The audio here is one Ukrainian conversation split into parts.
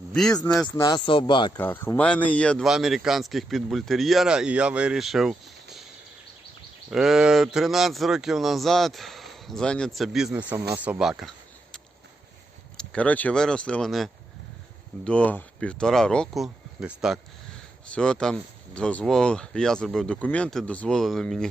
Бізнес на собаках. У мене є два американських підбультер'єра, і я вирішив е, 13 років назад зайнятися бізнесом на собаках. Коротше, виросли вони до півтора року, десь так. Все там дозволив, я зробив документи, дозволили мені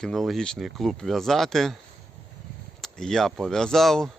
кінологічний клуб в'язати. Я пов'язав.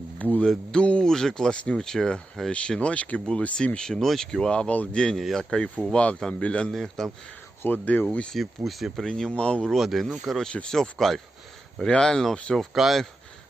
Були дуже класнючі е, щіночки, було сім щіночків, обалдені. Я кайфував там біля них, там ходив, усі пусі, приймав роди. Ну, коротше, все в кайф. Реально все в кайф.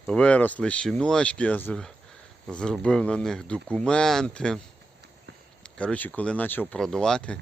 Виросли щіночки, я зробив на них документи. Коротше, коли почав продавати,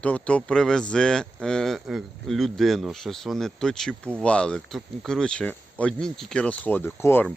то, то привезе е, е, людину, щось вони то чіпували. То, ну, коротше, одні тільки розходи, корм.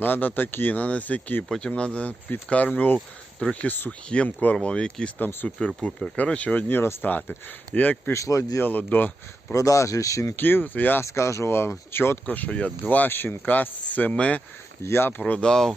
Надо такі, надо сякі, потім надо підкармлював трохи сухим кормом, якийсь там супер-пупер. Коротше, одні розтати. І як пішло діло до продажі щінків, то я скажу вам чітко, що я два щінка з семи я продав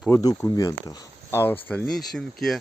по документах. А остальні щінки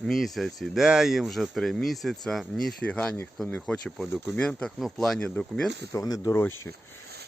місяць іде їм вже три місяці, ніфіга ніхто не хоче по документах. Ну, в плані документів, то вони дорожчі.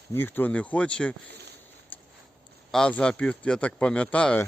Ніхто не хоче. А за пів, я так пам'ятаю,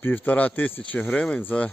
півтора тисячі гривень за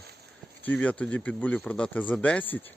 хотів я тоді підбулів продати за 10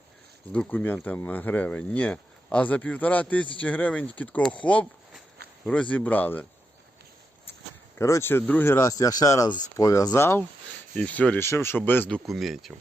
з документами гривень. Ні. А за півтора тисячі гривень такого хоп розібрали. Коротше, другий раз я ще раз пов'язав і все, вирішив, що без документів.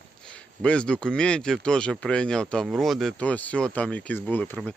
Без документів теж прийняв там роди, то все, там якісь були проблеми.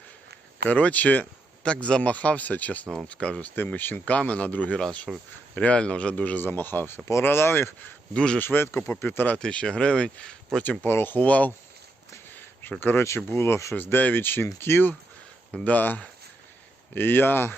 Коротше, так замахався, чесно вам скажу, з тими щінками на другий раз, що реально вже дуже замахався. Продав їх дуже швидко, по півтора тисячі гривень, потім порахував, що коротше, було щось 9 щінків. Да. І я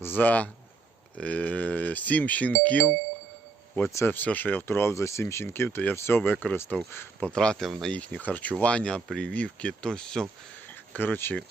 за е, 7 щінків, оце все, що я вторгував за 7 щінків, то я все використав, потратив на їхнє харчування, прививки, то все. Коротше,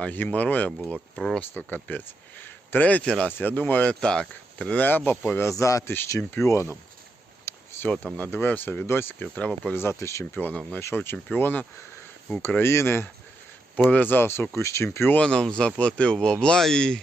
а геморроя було просто капець. Третій раз, я думаю, так, треба пов'язати з чемпіоном. Все, там надивився відосиків, треба пов'язати з чемпіоном. Знайшов чемпіона України, пов'язав соку з чемпіоном, заплатив бабла і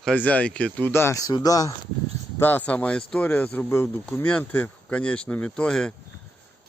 хазяйки туди-сюди. Та сама історія, зробив документи, в конечному ітогі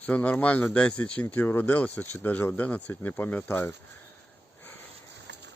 все нормально, 10 чинків родилося, чи навіть 11, не пам'ятаю.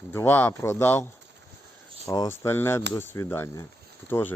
Два продав, а остальне до свидання. Теж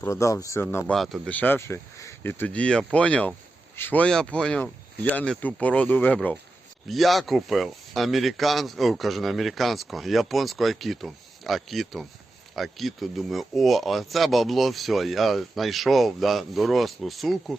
продав все набагато дешевше. І тоді я зрозумів, що я зрозумів, я не ту породу вибрав. Я купив американську, кажу, не американську, японську акіту. Акіту. Акіту, думаю, о, а це бабло все. Я знайшов да, дорослу суку,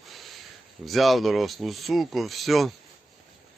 взяв дорослу суку, все.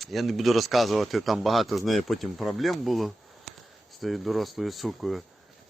Я не буду розказувати, там багато з нею потім проблем було з дорослою сукою.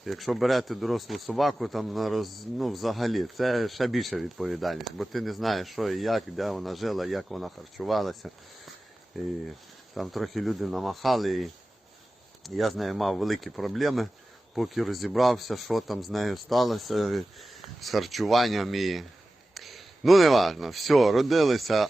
Якщо берете дорослу собаку, там на роз... ну, взагалі це ще більша відповідальність, бо ти не знаєш, що і як, де вона жила, як вона харчувалася. І там трохи люди намахали, і я з нею мав великі проблеми, поки розібрався, що там з нею сталося з харчуванням. І... Ну, не важно, все, родилися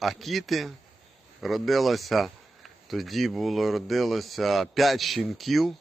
акіти, родилося, тоді було родилося 5 щінків.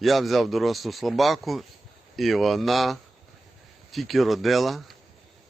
Я взяв дорослу собаку і вона тільки родила,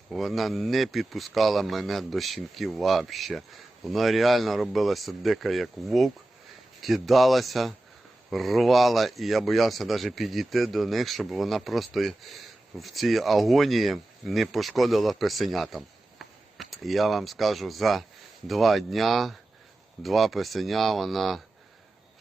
вона не підпускала мене до щінків взагалі. Вона реально робилася дика, як вовк, кидалася, рвала, і я боявся навіть підійти до них, щоб вона просто в цій агонії не пошкодила песенятам. І я вам скажу, за два дня, два песеня вона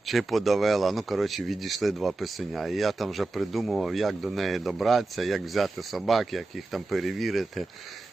чи подавила, ну коротше, відійшли два писеня. І я там вже придумував, як до неї добратися, як взяти собак, як їх там перевірити,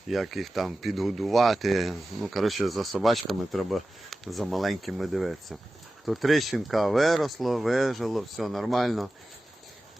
як їх там підгодувати. Ну, коротше, за собачками треба за маленькими дивитися. То три щінка виросло, вижило, все нормально.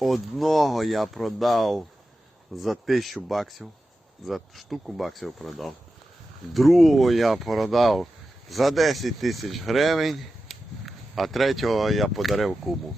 Одного я продав за тисячу баксів, за штуку баксів продав. Другого я продав за 10 тисяч гривень а третього я подарив куму.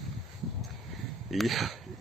І,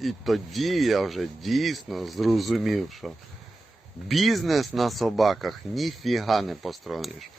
і тоді я вже дійсно зрозумів, що бізнес на собаках ніфіга не построїш.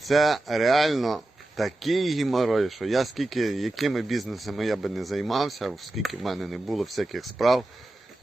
Це реально такий геморой, що я скільки, якими бізнесами я би не займався, скільки в мене не було всяких справ,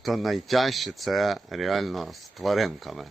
то найтяжче це реально з тваринками.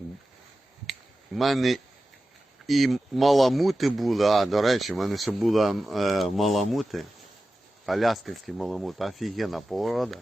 У мене і маламути були, а до речі, в мене ще були е, маламути. Аляскинський маламут, офігенна порода.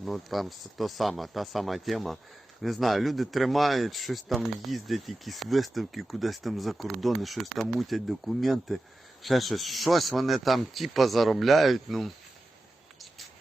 Ну там то сама, та сама тема. Не знаю, люди тримають, щось там їздять, якісь виставки кудись там за кордони, щось там мутять документи, ще щось. Щось вони там типа заробляють. Ну,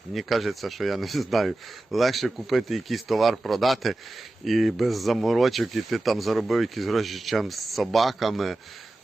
Мені кажеться, що я не знаю. Легше купити якийсь товар, продати і без заморочок, і ти там заробив якісь гроші, чим з собаками.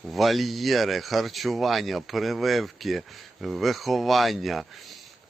Вольєри, харчування, прививки, виховання.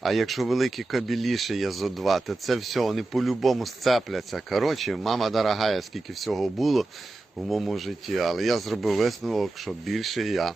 А якщо великі кабеліші є зо два, то це все, вони по-любому сцепляться. Коротше, мама дорогая, скільки всього було в моєму житті, але я зробив висновок, що більше я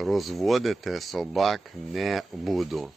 розводити собак не буду.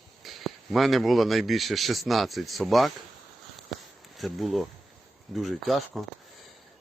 У мене було найбільше 16 собак. Це було дуже тяжко.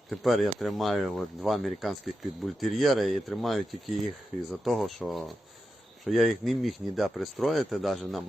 Тепер я тримаю от, два американських підбультер'єри і тримаю тільки їх із-за того, що, що я їх не міг ніде пристроїти, навіть на,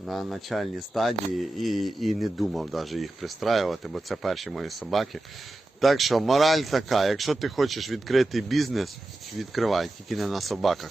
на начальній стадії, і, і не думав навіть їх пристраювати, бо це перші мої собаки. Так що мораль така, якщо ти хочеш відкрити бізнес, відкривай, тільки не на собаках.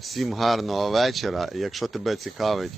Всім гарного вечора. Якщо тебе цікавить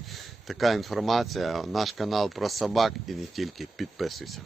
така інформація, наш канал про собак і не тільки, підписуйся.